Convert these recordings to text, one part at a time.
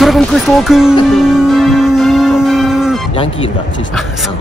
ドラゴンクエストウォークヤンキーいるから新白そう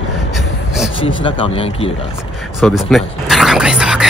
新白川のヤンキーいるからそうですねドラゴンクエストウォーク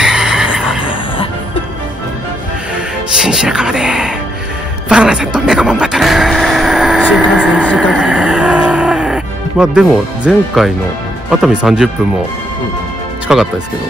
新白川でバナナさんとメガモンバトル新幹線1時間かけまあでも前回の熱海30分も近かったですけど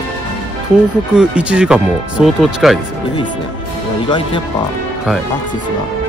東北1時間も相当近いですよね、たいいですね意外とやっぱはい。アクセスが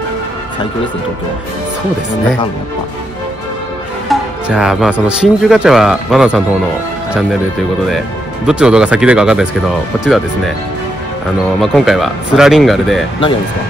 最強ですね東京は。そうですね。じゃあまあその真珠ガチャはバナナさんの方のチャンネルということでどっちの動画先出るか分かんないですけどこっちではですねあの、まあ、今回はスラリンガルでぱ何やるんですか？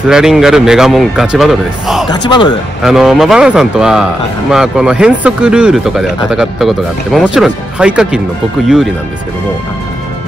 スラリンガルメガモンガチバトルです。ガチバトル。あの、まあ、バナナさんとは、はいはい。まあ、この変則ルールとかでは戦ったことがあって、まあ、もちろん廃課金の僕有利なんですけども、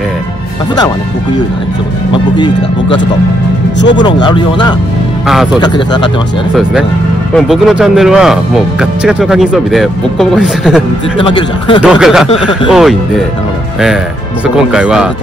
えまあ普段はね僕有利なねちょっとねまあ僕有利というか僕はちょっと勝負論があるようなえああそうです。企画で戦ってましたよね。そうですね、ん。もう僕のチャンネルはもうガッチガチの課金装備でボッコボコにする。絶対負けるじゃん。動画が 多いんで。ええ。ちょっと今回は。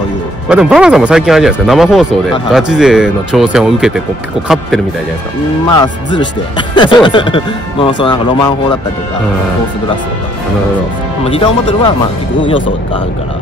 まあでもバナナさんも最近あれじゃないですか。生放送でガチ勢の挑戦を受けてこう結構勝ってるみたいじゃないですうんまあズルして。かそうなんですよ。まあそうなんかロマン砲だったりとか、うん。フォースブラストとか、なるほど。まあ、ギガオンバトルはまあ結構運要素があるから、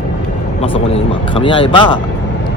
まあ、そこにまあ噛み合えば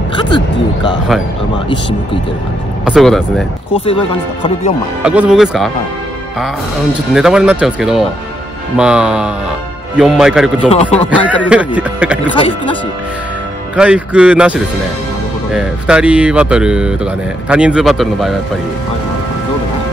勝つっていうか、はい。あまあ一矢報いてる感じ。あそういうことですね。構成どういう感じですか？火力4枚あこれ僕ですか、はああちょっとネタバレになっちゃうんですけど、まあ4枚火力ゾン。ビ4枚火力ゾンビ 回復なし？なる回復なしですね、ほど、えー、2人バトルとかね多人数バトルの場合はやっぱり、はい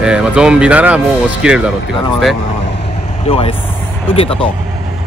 えーまあ、ゾンビならもう押し切れるだろうっていう感じですね。なるほどなるほど。了解です。受けたと。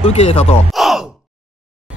受けたと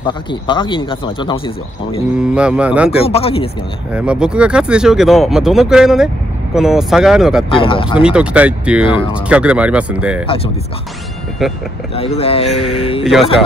バカキン、バカキンに勝つのが一番楽しいんですよ、このゲーム。うんまあまあ、なんて。僕もバカキンですけどね。えー、まあ僕が勝つでしょうけど、まあどのくらいのね、この差があるのかっていうのも、ちょっと見ときたいっていう企画でもありますんで。はい、ちょっと待っていいですか？じゃあ行くぜー。行きますか。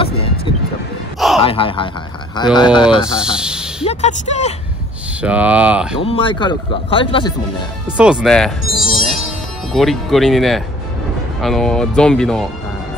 はいはいはいはいはい。はいはいはいはい。いや、勝ちてー。しゃー。4枚火力か。火力なしですもんね。そうですね。ね。ゴリッゴリにね、あのー、ゾンビの、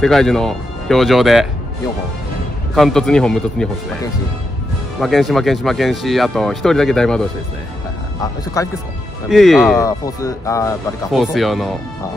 世界中の表情で。4本。関突2本無突2本ですね負けんし。負けんし負けんしあと1人だけ大魔導士ですねはいはい。あ、それ回復ですか？いえいえフォース、あー、あれか？フォース用のあ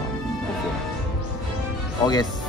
ー、オーケー。オーケーです。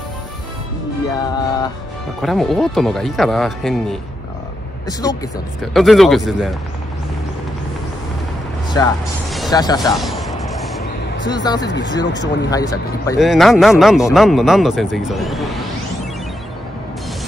いやこれはもうオートのがいいかな変に手動 OK ですよね。あ全然 OK です全然シャー。シャーシャーシャー。通算成績16勝2敗でしたっけ？いっぱいえー、なんなんなんの？なんの？なんの戦績それ？さ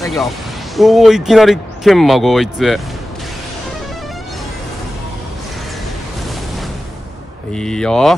あ、いくよ。おおいきなり研磨合一いいよ。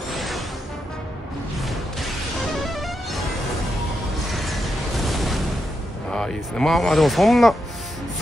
ああいいですね。まあまあでもそんな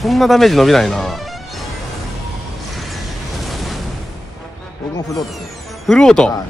そんなダメージ伸びないな。僕も不動ですね。フルオートとりあ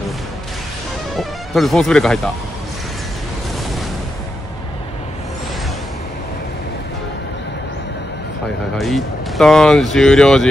えずフォースブレーカー入ったはいはいはい。一旦終了時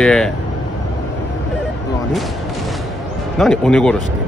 何？何？鬼殺しって。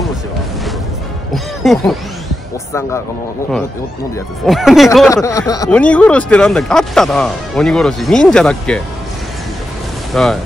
鬼殺しは。おっさんがこのの、はい。の飲んでるやつです鬼殺鬼殺しってなんだっけ？あったな。鬼殺し。忍者だっけ？は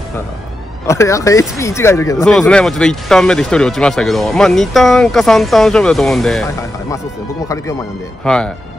あれなんか HP1 がいるけど。いそうですね。もうちょっと1ターン目で1人落ちましたけど。まあ2ターンか3ターン勝負だと思うんで。はいはいはい。まあそうですね。僕も火力4枚なんで。はい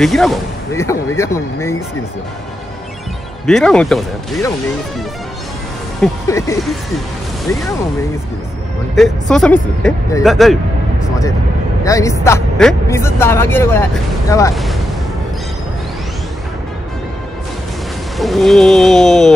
レギュラーゴン？レギュラーもレギュラーもメインスキルですよ。レギュラーゴン打ってません？レギュラーもメインスキルですねメインスキルレギュラーもメインスキルですよ。え操作ミス？え？いやいや。だ大丈ちょっと間違えた。やばいミスった。夫え？ミスった。負けるこれ。やばい。お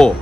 お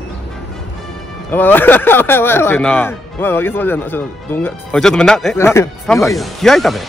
やばいやばいやばいやばいやばい。ってんな。お前負けそうじゃんちょっとどんがおいちょっと待ってなえな3番 強いな。気合いためえ？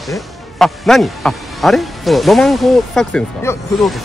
あ何？ああれ？そうロマン砲作戦ですいやか不動です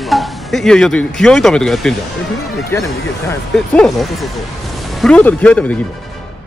今はえいやいや気合いためとかやってんじゃん。え不動で気合でもできる。じゃないですかえそうなの？そうそうそう。フルオートで気合いためできるの？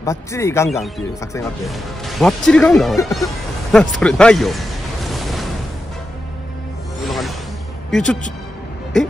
バッチリガンガンっていう作戦があって。バッチリガンガン？な それないよ。こんな感じ。えちょちょえ？ち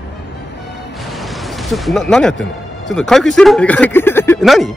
ょっとな何やってんの？ちょっと回復してる？回復してる。何？ちょ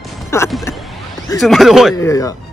っと待っておい。いやいやいや。え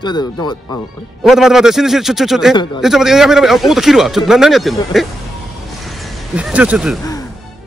ちょっと待って ちょっと待ってあの待って待って待って死ぬ死ぬちょちょちょえ？えちょっと待ってやめろやめろあオート切るわ。ちょっとな何やってんの？え？ちょちょちょ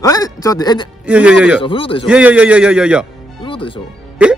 あれ？ちょっと待ってえでいやいやいやいや。フルートでしょ？いやいやいやいやいやいやフルートでしょ？え？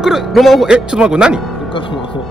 からロマン砲？え？ちょっと待ってこれ何？こっからも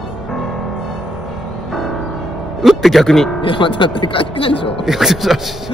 打って逆に。ういや待って待って回復ないでしょ？いやちょちょち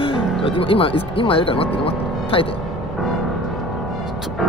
今今今やるから待って待って。耐えて。ょちょトン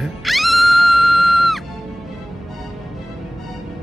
え？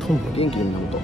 トンボ元気に源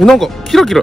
えなんかキラキラ。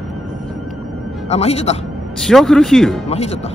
あまひいちゃった。チアフルヒール。まひいちゃった。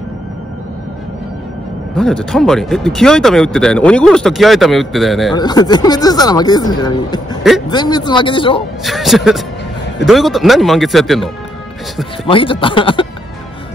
何やってタンバリン。えで気合炒め打ってたよね。鬼殺しと気合炒め打ってたよね。全滅したら負けですよちなみに。え？全滅負けでしょ？どういうこと？何満月やってんの？まひいちゃった。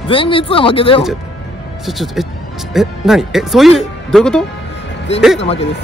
全滅は負けだよ。えちょちょちょええ何？えそういう？どういうこと？全滅は負けです。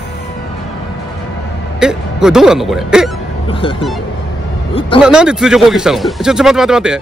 えこれどうなんのこれ？え？ななんで通常攻撃したの？ちょちょ待って待って待って。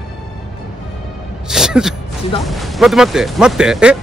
死んだ？待って待って待ってえ？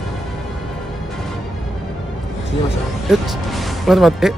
死にました。えち待って待って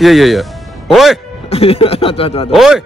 え？いやいやいや。おい！ちょ待って待って。待っておい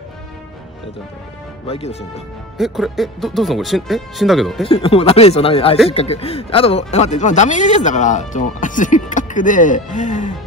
えこれえどどうすんの？これ死んえ？死んだけど？え？だ もうダメでしょダメ。あ失格。あと待ってまあダメージですだから。ちょ失格で。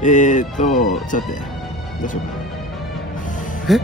えーっとちょっと待ってどうしようかえうーん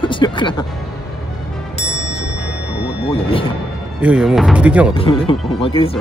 とどうしようかなどうやねいやいやもう復帰できなかったよね。負けでしょ。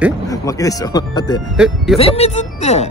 え？負けでしょ。だってえ？いや全滅って。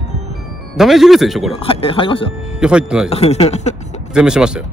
ダメージレースでしょこれ。いはいえ入りました？よや入ってないです。全滅しましたよ。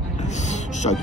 しゃあい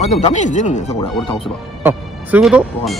あでもダメージ出るんだよさこれ。俺倒せば。あそういうこと？わかんない。で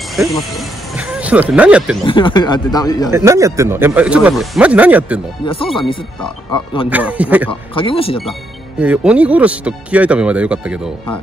すけどいきますちょっと待って何やってんの？よあってダメいや。え何やってんの？えちょっと待ってマジ何やってんの？いや操作ミスった。あ何ほらなんか影分身じゃった。いやいや鬼殺しと気合炒めまではよかったけど。は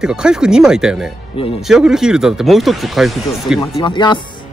てか回復2枚いたよね。いいやいないチアフルヒールだってもう一つ回復ちょっとスますいきます。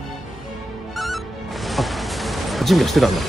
準備はしてたんだ。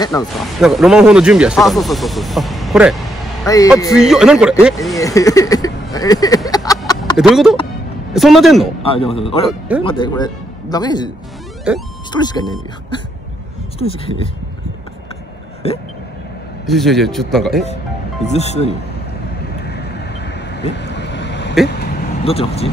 えなんですか？なんかロマン砲の準備はしてたあんだ。そうそうそうそう。あこれ。はい。あ強い。え何これ？え？えどういうこと？えそんな出んの？あでもあれ？え？待ってこれダメージ？え？一人しかいないんだよ。一人しかいない。いやいやいやちょっとなんかえ？ええ？え？どっちの口？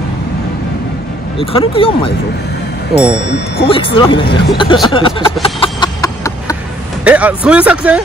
え軽く4枚でしょ？うん攻撃するわけないじゃん。えあそういう作戦？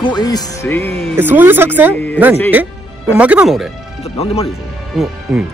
こういいしえそういう作戦？何？え？負けたの？俺。だって何でもありでしうんうん。ょ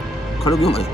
軽く4枚でし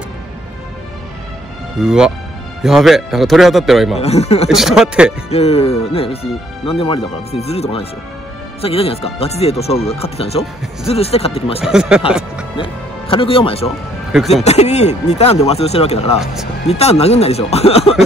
ょ。うわやべえなんか鳥当たってるわ今。えちょっと待って。いやいやいやね別に何でもありだから別にずるいとかないでしょ。さっき言ったじゃないですか。ガチ勢と勝負勝ってきたでしょ。ずるして勝ってきました。はい。ね。軽く4枚でしょ。絶対に2ターンでお忘れしてるわけだから 2ターン殴んないでしょ。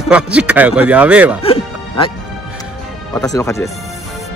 マジかよこれやべえわ。はい。私の勝ちです。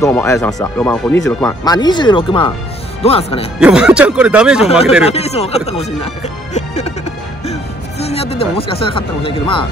どうもありがとうございました。ロマン砲26万。まあ26万。どうなんですかね。いやワンチャンこれダメージも負けてる。ダメージも分かったかもしれない。普通にやっててももしかしたら勝ったかもしれないけどまあ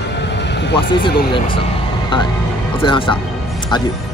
ここは正々堂々でやりました。はい。お疲れ様でした。アデュー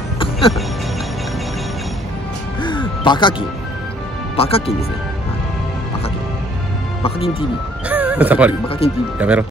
バカ金バカ金ですね、はい、バカ金バカ金 TV バカ金 TV やめろ